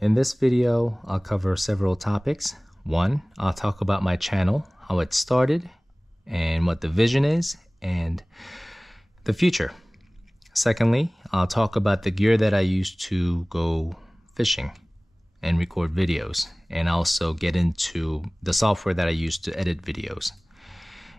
In this video, I'll cover several topics. One, I'll talk about my channel, how it started, and what the vision is, and the future. Secondly, I'll talk about the gear that I use to go fishing and record videos, and also get into the software that I use to edit videos.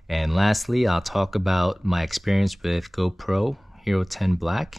And lastly, I'll talk about my experience with GoPro Hero 10 Black,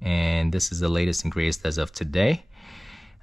and this is the latest and greatest as of today.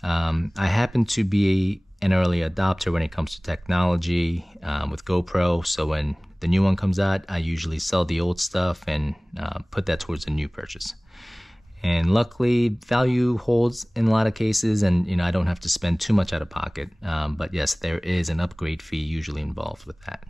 Um, I happen to be an early adopter when it comes to technology um, with GoPro, so when the new one comes out, I usually sell the old stuff and uh, put that towards a new purchase. And luckily, value holds in a lot of cases, and you know I don't have to spend too much out of pocket. Um, but yes, there is an upgrade fee usually involved with that.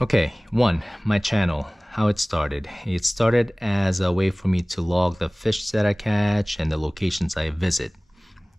Okay, one, my channel, how it started. It started as a way for me to log the fish that I catch and the locations I visit.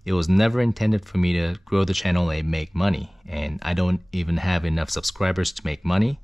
It was never intended for me to grow the channel and make money, and I don't even have enough subscribers to make money.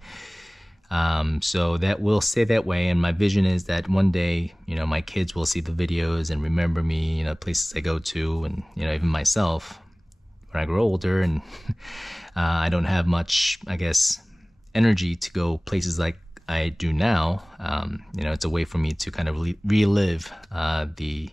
Um, so that will stay that way. And my vision is that one day, you know, my kids will see the videos and remember me, you know, places I go to, and you know, even myself when I grow older, and uh, I don't have much, I guess, energy to go places like I do now. Um, you know, it's a way for me to kind of re- relive uh, the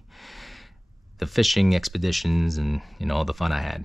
the fishing expeditions and you know all the fun I had.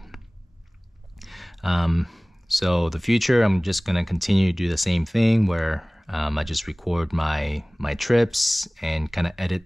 Um, so the future, I'm just gonna continue to do the same thing where um, I just record my my trips and kind of edit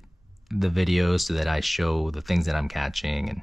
the videos so that I show the things that I'm catching and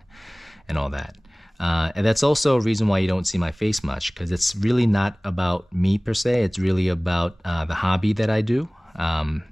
and all that. Uh, and that's also a reason why you don't see my face much because it's really not about me per se. It's really about uh, the hobby that I do. Um,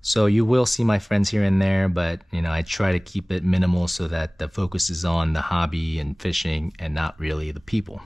so you will see my friends here and there, but you know I try to keep it minimal so that the focus is on the hobby and fishing and not really the people.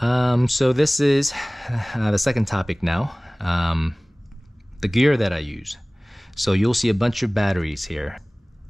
Um, so this is uh, the second topic now. Um, the gear that I use. So you'll see a bunch of batteries here.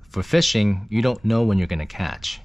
For fishing, you don't know when you're going to catch.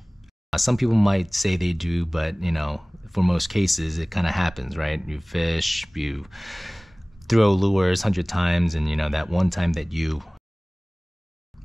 Uh, some people might say they do, but you know, for most cases, it kind of happens, right? You fish, you throw lures hundred times, and you know that one time that you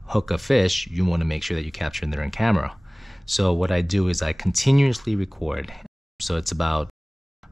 hook a fish, you want to make sure that you capture it in camera. So what I do is I continuously record. So it's about a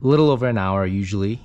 little over an hour usually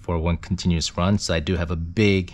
for one continuous run. So I do have a big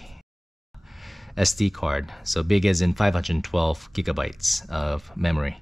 SD card. So big as in 512 gigabytes of memory.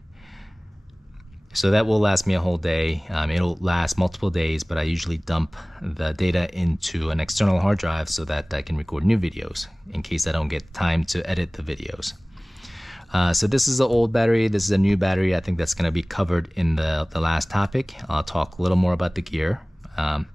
So that will last me a whole day. Um, it'll last multiple days, but I usually dump the data into an external hard drive so that I can record new videos in case I don't get time to edit the videos. Uh, so this is the old battery. This is a new battery. I think that's going to be covered in the, the last topic. I'll talk a little more about the gear. Um,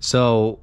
so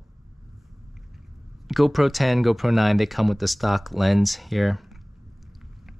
GoPro 10, GoPro 9, they come with the stock lens here.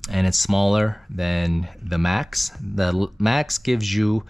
And it's smaller than the Max. The Max gives you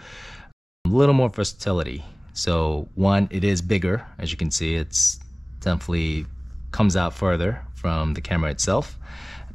a little more versatility. So one, it is bigger. As you can see, it's definitely comes out further from the camera itself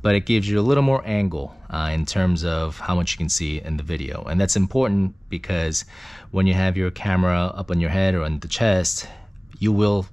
but it gives you a little more angle uh, in terms of how much you can see in the video. And that's important because when you have your camera up on your head or on the chest, you will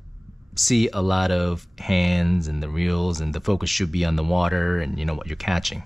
see a lot of hands and the reels and the focus should be on the water and you know what you're catching.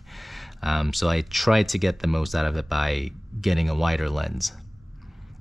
Um, so I try to get the most out of it by getting a wider lens.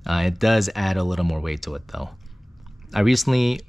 Uh, it does add a little more weight to it though. I recently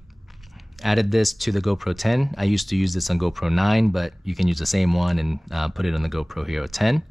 added this to the GoPro 10. I used to use this on GoPro 9, but you can use the same one and uh, put it on the GoPro Hero 10.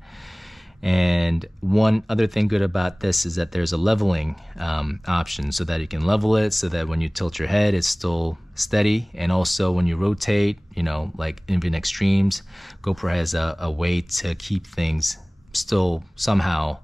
And one other thing good about this is that there's a leveling um, option so that you can level it so that when you tilt your head, it's still steady. And also when you rotate, you know, like in extremes, GoPro has a, a way to keep things still somehow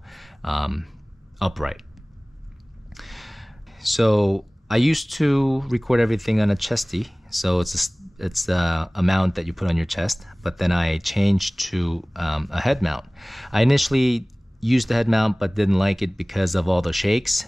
um, upright. So I used to record everything on a chesty, so it's a, it's the amount that you put on your chest. But then I changed to um, a head mount. I initially used the head mount, but didn't like it because of all the shakes.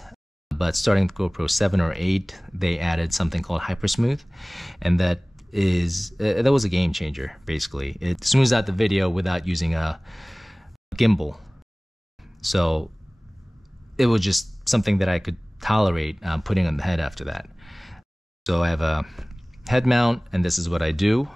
But starting with GoPro 7 or 8, they added something called Hypersmooth, and that is uh, that was a game changer. Basically, it smooths out the video without using a gimbal. So it was just something that I could tolerate um, putting on the head after that. So I have a head mount and this is what I do.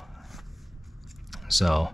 So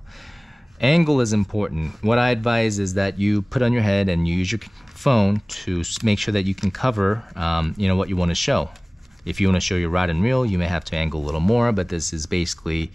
Angle is important. What I advise is that you put on your head and you use your phone to make sure that you can cover, um, you know, what you want to show. If you want to show your rod and reel, you may have to angle a little more, but this is basically,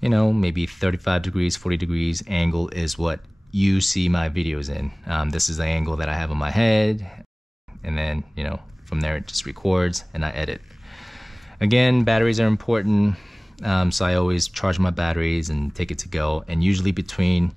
you know, maybe 35 degrees, 40 degrees angle is what you see my videos in. Um, this is the angle that I have on my head, and then, you know, from there it just records and I edit. Again, batteries are important. Um, so I always charge my batteries and take it to go. And usually between,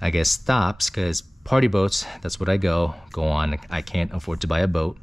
I guess, stops, because party boats, that's what I go, go on. I can't afford to buy a boat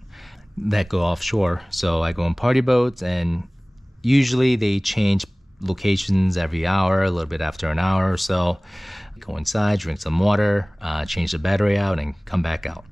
that go offshore. So I go on party boats and usually they change locations every hour, a little bit after an hour or so. Go inside, drink some water, uh, change the battery out, and come back out.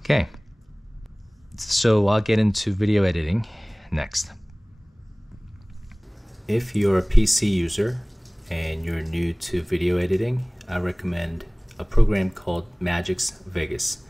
Okay, so I'll get into video editing next. If you're a PC user and you're new to video editing, I recommend a program called Magix Vegas.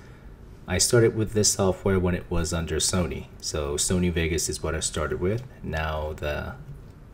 I started with this software when it was under Sony. So Sony Vegas is what I started with. Now the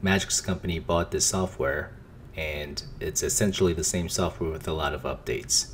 Magix company bought this software and it's essentially the same software with a lot of updates.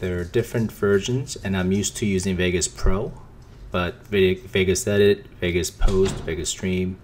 There are different versions and I'm used to using Vegas Pro but Vegas Edit, Vegas Post, Vegas Stream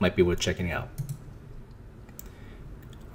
might be worth checking out.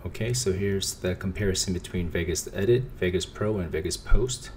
Okay, so here's the comparison between Vegas Edit, Vegas Pro, and Vegas Post.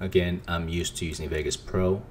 Again, I'm used to using Vegas Pro.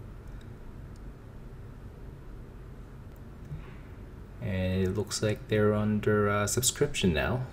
And it looks like they're under uh, subscription now.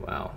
Wow.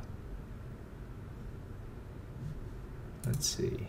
Let's see.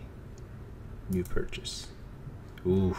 New purchase. Ooh,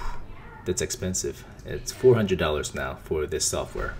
that's expensive. It's $400 now for this software.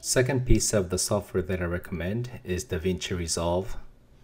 Second piece of the software that I recommend is DaVinci Resolve.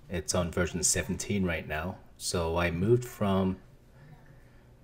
It's on version 17 right now. So I moved from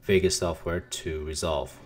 Vegas software to Resolve.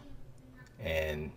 And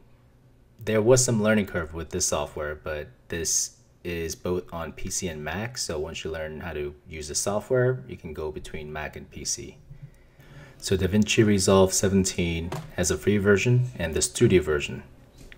there was some learning curve with this software, but this is both on PC and Mac. So once you learn how to use the software, you can go between Mac and PC. So DaVinci Resolve 17 has a free version and the studio version.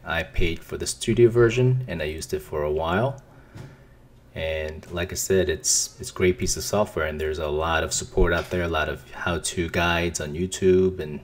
I paid for the studio version and I used it for a while. And like I said, it's it's a great piece of software and there's a lot of support out there, a lot of how-to guides on YouTube and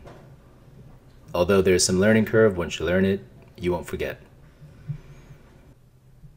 although there's some learning curve, once you learn it, you won't forget.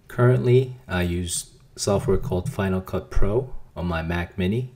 Currently, I use software called Final Cut Pro on my Mac Mini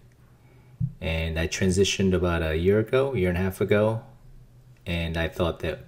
and I transitioned about a year ago, year and a half ago, and I thought that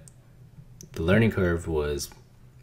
the learning curve was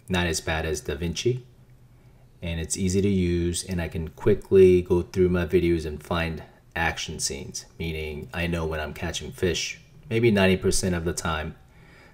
not as bad as DaVinci, and it's easy to use, and I can quickly go through my videos and find action scenes, meaning I know when I'm catching fish, maybe 90% of the time.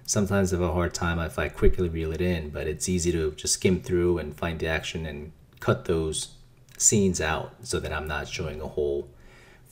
Sometimes I have a hard time if I quickly reel it in, but it's easy to just skim through and find the action and cut those scenes out so that I'm not showing a whole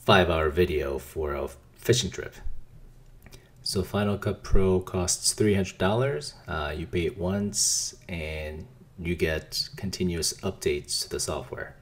five hour video for a fishing trip. So Final Cut Pro costs $300. Uh, you pay it once and you get continuous updates to the software.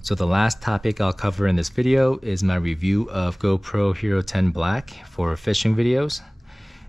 So the last topic I'll cover in this video is my review of GoPro Hero 10 Black for fishing videos.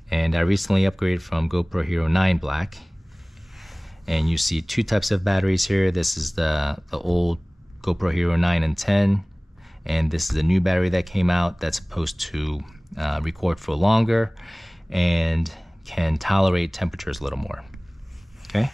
And I recently upgraded from GoPro Hero 9 Black and you see two types of batteries here. This is the, the old GoPro Hero 9 and 10 and this is the new battery that came out that's supposed to uh, record for longer and can tolerate temperatures a little more. Okay.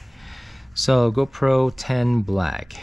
So GoPro 10 Black.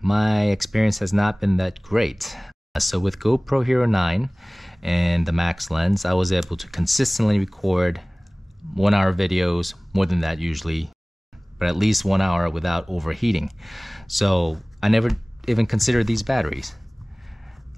My experience has not been that great. So with GoPro Hero 9 and the max lens I was able to consistently record one hour videos more than that usually but at least one hour without overheating. So I never even considered these batteries.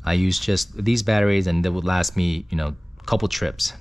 I use just these batteries and they would last me, you know, a couple trips.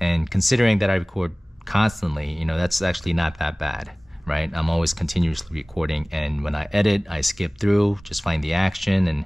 And considering that I record constantly, you know, that's actually not that bad, right? I'm always continuously recording and when I edit, I skip through, just find the action and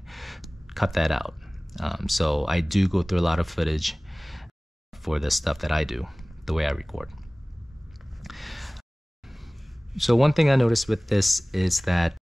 cut that out. Um, so I do go through a lot of footage for the stuff that I do, the way I record. So one thing I noticed with this is that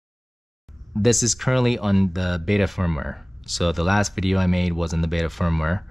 this is currently on the beta firmware. So the last video I made was in the beta firmware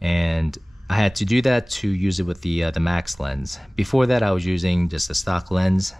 and I had to do that to use it with the uh, the max lens. Before that, I was using just a stock lens.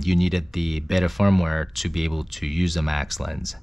You needed the beta firmware to be able to use a max lens,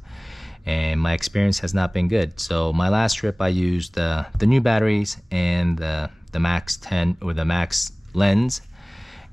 and my experience has not been good. So my last trip, I used uh, the new batteries and the the max 10 or the max lens,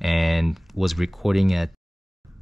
and was recording at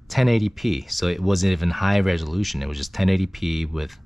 1080p. So it wasn't even high resolution. It was just 1080p with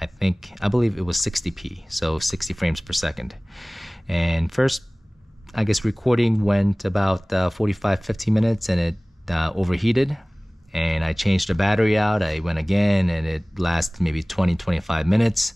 I think I believe it was 60p, so 60 frames per second. And first, I guess recording went about uh, 45, 50 minutes and it uh, overheated. And I changed the battery out. I went again and it lasted maybe 20, 25 minutes.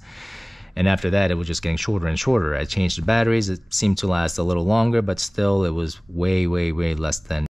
And after that, it was just getting shorter and shorter. I changed the batteries. It seemed to last a little longer, but still, it was way, way, way less than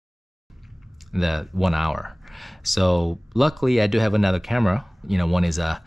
the one hour. So luckily, I do have another camera. You know, one is a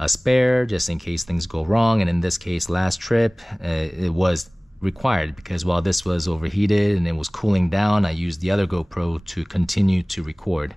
a spare just in case things go wrong. And in this case, last trip, uh, it was required because while this was overheated and it was cooling down, I used the other GoPro to continue to record.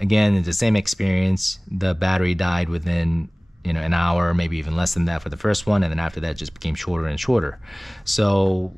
Again, it's the same experience. The battery died within you know an hour, maybe even less than that for the first one, and then after that, just became shorter and shorter. So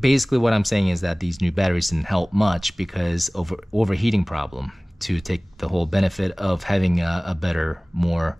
basically, what I'm saying is that these new batteries didn't help much because over overheating problem to take the whole benefit of having a, a better, more,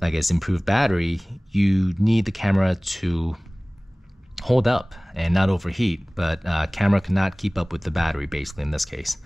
I guess, improved battery, you need the camera to hold up and not overheat. But uh, camera cannot keep up with the battery, basically, in this case.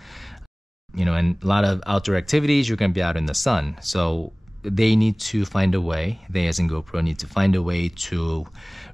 You know, and a lot of outdoor activities, you're going to be out in the sun. So they need to find a way, they as in GoPro need to find a way to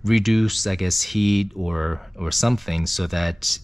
reduce, I guess, heat or or something so that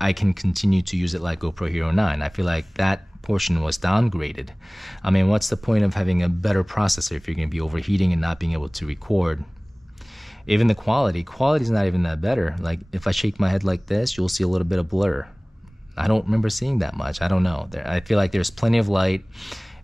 I can continue to use it like GoPro Hero 9. I feel like that portion was downgraded. I mean, what's the point of having a better processor if you're going to be overheating and not being able to record? Even the quality, quality is not even that better. Like if I shake my head like this, you'll see a little bit of blur. I don't remember seeing that much. I don't know. There, I feel like there's plenty of light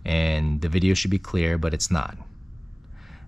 and the video should be clear, but it's not.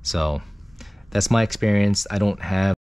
So that's my experience. I don't have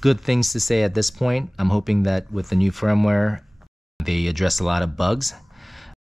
good things to say at this point. I'm hoping that with the new firmware, they address a lot of bugs.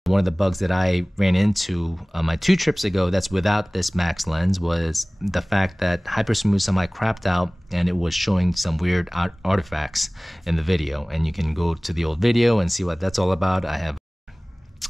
One of the bugs that I ran into uh, my two trips ago, that's without this max lens, was the fact that Hypersmooth somehow crapped out and it was showing some weird art- artifacts in the video. And you can go to the old video and see what that's all about. I have,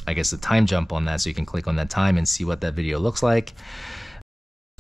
I guess, a time jump on that, so you can click on that time and see what that video looks like.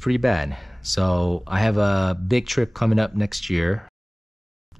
Pretty bad. So I have a big trip coming up next year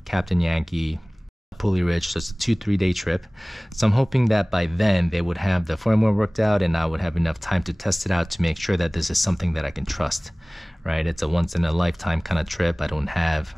Captain Yankee, Pulley Ridge. So it's a two, three day trip. So I'm hoping that by then they would have the firmware worked out and I would have enough time to test it out to make sure that this is something that I can trust, right? It's a once in a lifetime kind of trip. I don't have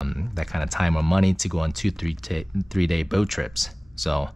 um, that kind of time or money to go on two, three, t- three day boat trips. So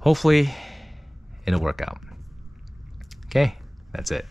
hopefully it'll work out. Okay, that's it.